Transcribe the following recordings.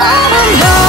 all alone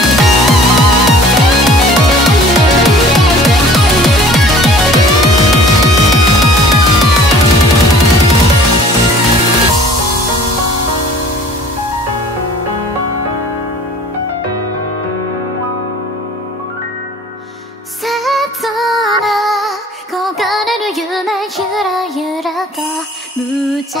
無邪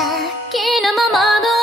気なままの